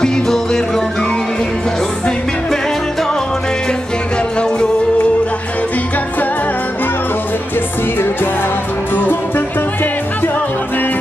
pido de rodillas Donde me perdone Que al la aurora Me digas adiós Poder decir el llanto Con tantas canciones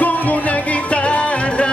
Con una guitarra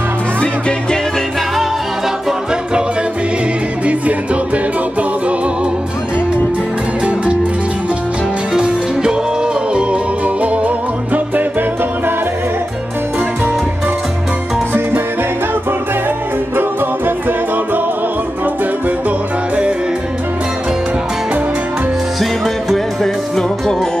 si me vuelves loco.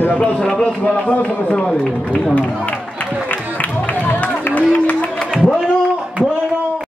El aplauso, el aplauso, el aplauso que se vale.